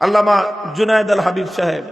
আল্লামা জুনায়দ আল হাবিব সাহেব,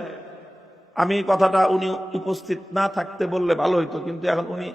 আমি কথাটা উনি উপস্থিত না থাকতে বললে ভালো হইতো, কিন্তু এখন উনি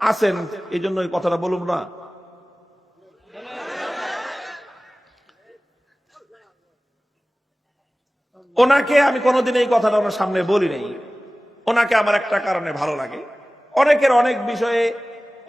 আছেন, এই জন্য ওই কথাটা বলুন না। ওনাকে আমি কোনোদিন এই কথাটা ওনার সামনে বলি নাই। ওনাকে আমার একটা কারণে ভালো লাগে। অনেকের অনেক বিষয়ে,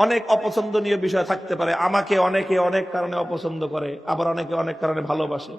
অনেক অপছন্দনীয় বিষয় থাকতে পারে, আমাকে অনেকে অনেক কারণে অপছন্দ করে, আবার অনেকে অনেক কারণে ভালোবাসে।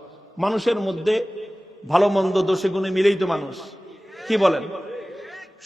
মানুষের মধ্যে ভালো মন্দ দোষে গুণে মিলেই তো মানুষ। কি বলেন?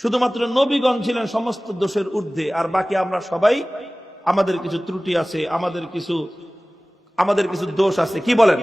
শুধুমাত্র নবীগণ ছিলেন সমস্ত দোষের ঊর্ধ্বে, আর বাকি আমরা সবাই আমাদের কিছু ত্রুটি আছে, আমাদের কিছু আমাদের কিছু দোষ আছে। কি বলেন?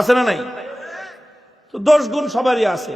আছে না নাই? তো দোষ গুণ সবারই আছে।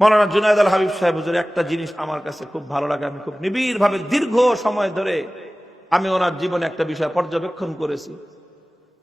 মৌলানা জুনায়দ আল হাবিব সাহেব একটা জিনিস আমার কাছে খুব ভালো লাগে, আমি খুব নিবিড় ভাবে দীর্ঘ সময় ধরে আমি ওনার জীবনে একটা বিষয় পর্যবেক্ষণ করেছি।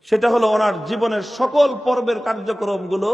সেটা হলো ওনার জীবনের সকল পর্বের কার্যক্রমগুলো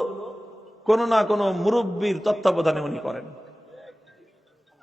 কোনো না কোনো মুরব্বীর তত্ত্বাবধানে উনি করেন।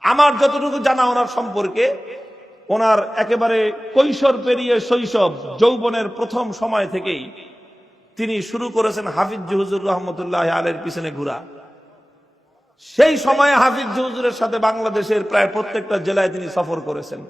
আমার যতটুকু জানা ওনার সম্পর্কে, ওনার একেবারে কৈশোর পেরিয়ে শৈশব, যৌবনের প্রথম সময় থেকেই তিনি শুরু করেছেন হাফিজ জহুজুর রহমতুল্লাহ আলের পিছনে ঘোরা। সেই সময়ে হাফিজ জহুজুরের সাথে বাংলাদেশের প্রায় প্রত্যেকটা জেলায় তিনি সফর করেছেন।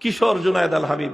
কিশোর জুনায়দ আল হাবিব।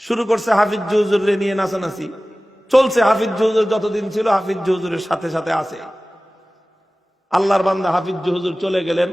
শুরু করছে হাফিজ জহুজুর নিয়ে নাচানাচি। চলছে হাফিজ জহুজুর যতদিন ছিল, হাফিজ জহুজুরের সাথে সাথে আছে। আল্লাহর বান্দা হাফিজ জহুজুর চলে গেলেন।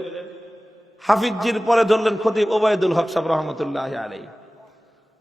হাফিজজির পরে ধরলেন খতিব ওবায়দুল হক সাহেব রহমতুল্লাহ আলাই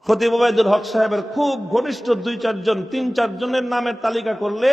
খতিব ওবায়দুল হক সাহেবের খুব ঘনিষ্ঠ দুই চারজন তিন চারজনের নামের তালিকা করলে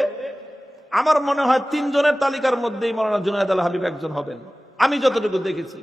আমার মনে হয় তিনজনের তালিকার মধ্যেই মৌলানা জুনায়দ আল হাবিব একজন হবেন। আমি যতটুকু দেখেছি।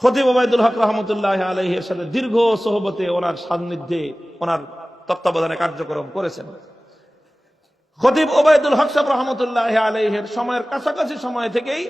খতিব ওবায়দুল হক রহমতুল্লাহ আলহের সাথে দীর্ঘ সহবতে ওনার সান্নিধ্যে ওনার তত্ত্বাবধানে কার্যক্রম করেছেন। খতিব ওবায়দুল হক সাহেব রহমতুল্লাহ আলহের সময়ের কাছাকাছি সময় থেকেই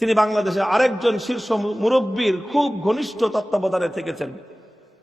তিনি বাংলাদেশে আরেকজন শীর্ষ মুরব্বীর খুব ঘনিষ্ঠ তত্ত্বাবধানে থেকেছেন।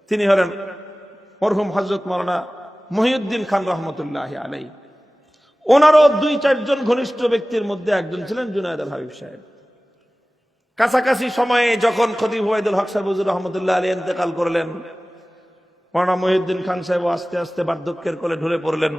তিনি হলেন মরহুম হজরত মৌলানা মহিউদ্দিন খান রহমতুল্লাহ আলাই ওনারও দুই চারজন ঘনিষ্ঠ ব্যক্তির মধ্যে একজন ছিলেন জুনায়দ হাবিব সাহেব। কাছাকাছি সময়ে যখন খতিব হুবাইদুল হক সাহেব হুজুর রহমতুল্লাহ আলী ইন্তেকাল করলেন, মৌলানা মহিউদ্দিন খান সাহেব আস্তে আস্তে বার্ধক্যের কোলে ঢলে পড়লেন।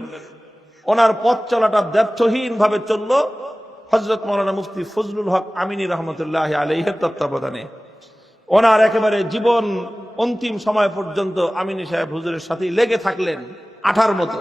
ওনার পথ চলাটা ব্যর্থহীন ভাবে চলল হজরত মৌলানা মুফতি ফজলুল হক আমিনী রহমতুল্লাহ আলহের তত্ত্বাবধানে। ওনার একেবারে জীবন অন্তিম সময় পর্যন্ত আমিনী সাহেব হুজুরের সাথে লেগে থাকলেন আঠার মতো।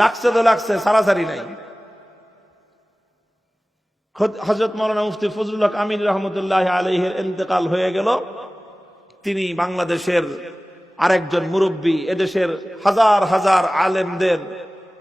লাগছে তো লাগছে, সারাসারি নাই। হজরত মৌলানা মুফতি ফজলুল হক আমিন রহমতুল্লাহ আলহের ইন্তেকাল হয়ে গেল। তিনি বাংলাদেশের আরেকজন মুরব্বী, এদেশের হাজার হাজার আলেমদের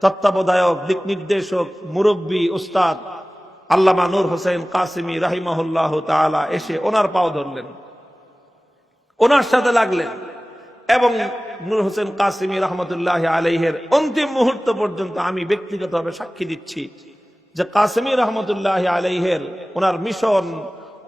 তত্ত্বাবধায়ক, দিক নির্দেশক, মুরব্বী উস্তাদ আল্লামা নূর হোসেন কাসিমি রাহিমাহুল্লাহ তাআলা এসে ওনার পাও ধরলেন। ওনার সাথে লাগলেন এবং নূর হোসেন কাসিমি রহমতুল্লাহ আলাইহের অন্তিম মুহূর্ত পর্যন্ত আমি ব্যক্তিগতভাবে সাক্ষী দিচ্ছি। যে কাসিমি রহমতুল্লাহ আলাইহের ওনার মিশন,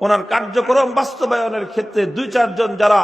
ওনার কার্যক্রম বাস্তবায়নের ক্ষেত্রে দুই, চারজন যারা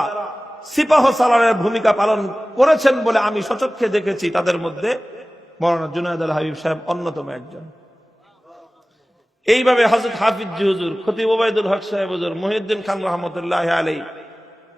সিপাহ সালারের ভূমিকা পালন করেছেন বলে আমি সচক্ষে দেখেছি, তাদের মধ্যে মৌলানা জুনায়দ আল হাবিব সাহেব অন্যতম একজন। এইভাবে হজরত হাফিজ হুজুর, খতিব ওবায়দুল হক সাহেব হুজুর, মহিউদ্দিন খান রহমতুল্লাহ আলী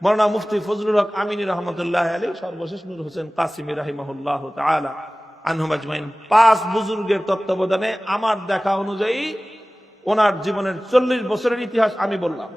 মৌলানা মুফতি ফজলুল হক আমিনী রহমতুল্লাহ আলী সর্বশেষ নূর হোসেন কাসিমি রাহিমাহুল্লাহ তাআলা। পাঁচ বুজুর্গের তত্ত্বাবধানে আমার দেখা অনুযায়ী ওনার জীবনের চল্লিশ বছরের ইতিহাস আমি বললাম।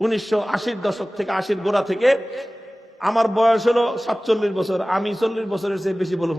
উনিশশো আশির দশক থেকে, আশির গোড়া থেকে আমার বয়স হলো সাতচল্লিশ বছর, আমি চল্লিশ বছরের চেয়ে বেশি বলুন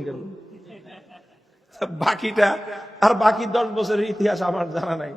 বাকিটা আর বাকি দশ বছরের ইতিহাস আমার জানা নাই।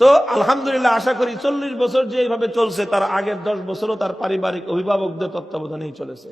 তো আলহামদুলিল্লাহ আশা করি চল্লিশ বছর যে এইভাবে চলছে, তার আগের দশ বছরও তার পারিবারিক অভিভাবকদের তত্ত্বাবধানেই চলেছে।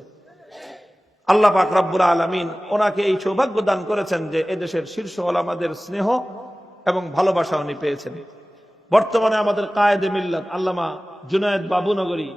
আল্লাহ পাক রব্বুল আলমিন ওনাকে এই সৌভাগ্য দান করেছেন যে এদেশের শীর্ষ ওলামাদের স্নেহ এবং ভালোবাসা উনি পেয়েছেন। বর্তমানে আমাদের কায়েদে মিল্লাত আল্লামা জুনায়দ বাবুনগরী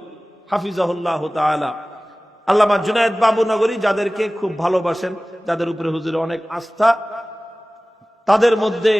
হাফিজাহুল্লাহ তাআলা। আল্লামা জুনায়দ বাবুনগরী যাদেরকে খুব ভালোবাসেন, যাদের উপরে হুজুরের অনেক আস্থা, তাদের মধ্যে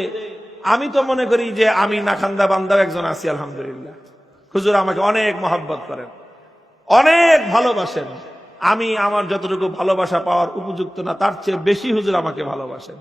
আমি তো মনে করি যে আমি নাখান্দা বান্দাও একজন আছি, আলহামদুলিল্লাহ। হুজুর আমাকে অনেক মহাব্বত করেন, অনেক ভালোবাসেন। আমি আমার যতটুকু ভালোবাসা পাওয়ার উপযুক্ত না, তার চেয়ে বেশি হুজুর আমাকে ভালোবাসেন।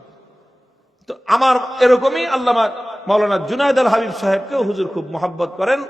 তো আমার এরকমই আল্লামা মৌলানা জুনায়দ আল হাবিব সাহেবকেও হুজুর খুব মহাব্বত করেন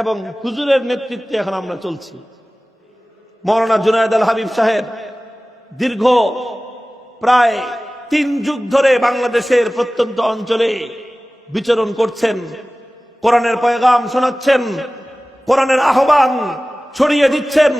এবং হুজুরের নেতৃত্বে এখন আমরা চলছি। মৌলানা জুনায়দ আল হাবিব সাহেব দীর্ঘ প্রায় তিন যুগ ধরে বাংলাদেশের প্রত্যন্ত অঞ্চলে বিচরণ করছেন, কোরআনের পয়গাম শোনাচ্ছেন, কোরআনের আহ্বান ছড়িয়ে দিচ্ছেন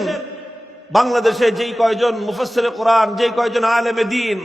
বাংলাদেশে যেই কয়জন মুফসসিরে কোরআন, যেই কয়জন আলেমে দিন,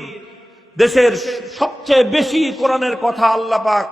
দেশের সবচেয়ে বেশি কোরআনের কথা আল্লাহ পাক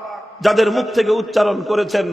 যাদের মুখ থেকে উচ্চারণ করেছেন,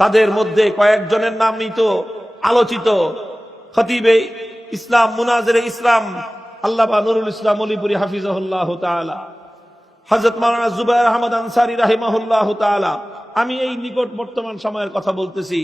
তাদের মধ্যে কয়েকজনের নামই তো আলোচিত। খতিবে ইসলাম, মুনাজের ইসলাম আল্লামা নুরুল ইসলাম অলিপুরি হাফিজাহুল্লাহ তাআলা, হযরত মাওলানা জুবাইর আহমদ আনসারী রাহিমাহুল্লাহ তাআলা, আমি এই নিকট বর্তমান সময়ের কথা বলতেছি।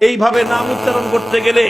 এইভাবে নাম উচ্চারণ করতে গেলে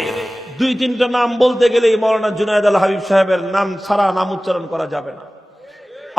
দুই তিনটা নাম বলতে গেলে মৌলানা জুনায়দ আল হাবিব সাহেবের নাম ছাড়া নাম উচ্চারণ করা যাবে না।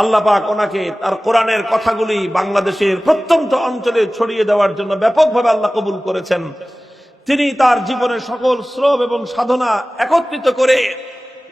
আল্লাহ পাক ওনাকে তার কোরআনের কথাগুলি বাংলাদেশের প্রত্যন্ত অঞ্চলে ছড়িয়ে দেওয়ার জন্য ব্যাপকভাবে আল্লাহ কবুল করেছেন। তিনি তার জীবনের সকল শ্রম এবং সাধনা একত্রিত করে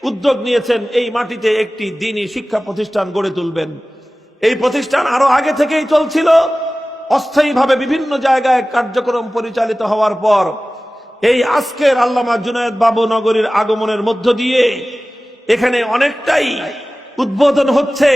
উদ্যোগ নিয়েছেন, এই মাটিতে একটি দিনই শিক্ষা প্রতিষ্ঠান গড়ে তুলবেন। এই প্রতিষ্ঠান আরও আগে থেকেই চলছিল। অস্থায়ীভাবে বিভিন্ন জায়গায় কার্যক্রম পরিচালিত হওয়ার পর এই আজকের আল্লামা জুনায়দ বাবু নগরীর আগমনের মধ্য দিয়ে এখানে অনেকটাই উদ্বোধন হচ্ছে,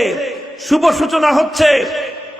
শুভ সূচনা হচ্ছে।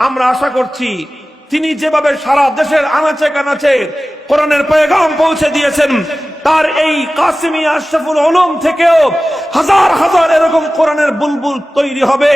আমরা আশা করছি তিনি যেভাবে সারা দেশের আনাচে কানাচে কোরআনের পয়গাম পৌঁছে দিয়েছেন, তার এই কাসিমি আশরাফুল আলম থেকেও হাজার হাজার এরকম কোরআনের বুলবুল তৈরি হবে,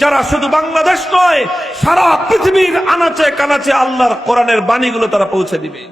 যারা শুধু বাংলাদেশ নয়, সারা পৃথিবীর আনাচে কানাচে আল্লাহর কোরআনের বাণীগুলো তারা পৌঁছে দিবে।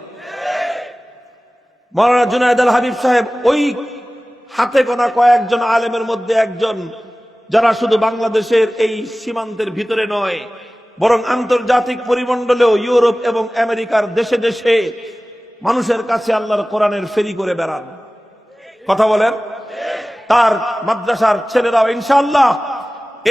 মৌলানা জুনায়দ আল হাবিব সাহেব, ওই হাতে গোনা কয়েকজন আলেমের মধ্যে একজন, যারা শুধু বাংলাদেশের এই সীমান্তের ভিতরে নয়, বরং আন্তর্জাতিক পরিমণ্ডলেও ইউরোপ এবং আমেরিকার দেশে দেশে মানুষের কাছে আল্লাহর কোরআনের ফেরি করে বেড়ান। কথা বলেন? তার মাদ্রাসার ছেলেরাও ইনশাআল্লাহ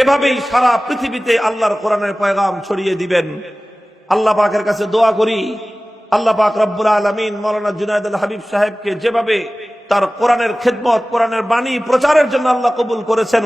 এভাবেই সারা পৃথিবীতে আল্লাহর কোরআনের পয়গাম ছড়িয়ে দিবেন। আল্লাহ পাকের কাছে দোয়া করি আল্লাহ পাক রব্বুল আলমিন মৌলানা জুনায়দ আল হাবিব সাহেবকে যেভাবে তার কোরআনের খেদমত, কোরআনের বাণী প্রচারের জন্য আল্লাহ কবুল করেছেন,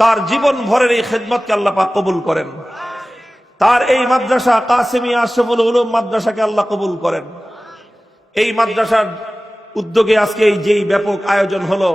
তার জীবন ভরের এই খেদমতকে আল্লাহ পাক কবুল করেন। তার এই মাদ্রাসা কাসেমি আশরফুল উলুম মাদ্রাসাকে আল্লাহ কবুল করেন। এই মাদ্রাসার উদ্যোগে আজকে এই যেই ব্যাপক আয়োজন হলো,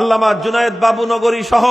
আল্লামা জুনায়েদ বাবু নগরী সহ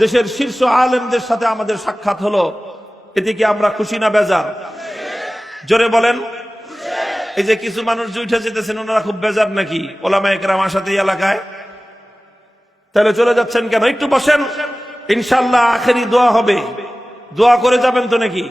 দেশের শীর্ষ আলেমদের সাথে আমাদের সাক্ষাৎ হলো। এতে কি আমরা খুশি না বেজার? জোরে বলেন এই যে কিছু মানুষ যে যেতেছেন, ওনারা খুব বেজার নাকি? ওলামা একরাম আসাতে এলাকায়? তাহলে চলে যাচ্ছেন কেন? একটু বসেন। ইনশাল্লাহ আখেরি দোয়া হবে। দোয়া করে যাবেন তো নাকি?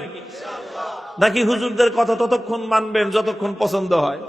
নাকি হুজুরদের কথা ততক্ষণ মানবেন যতক্ষণ পছন্দ হয়?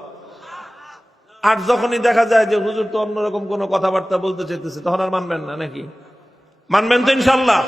আর যখনই দেখা যায় যে হুজুর তো অন্যরকম কোনো কথাবার্তা বলতে চাইতেছে, তখন আর মানবেন না নাকি? মানবেন তো ইনশাল্লাহ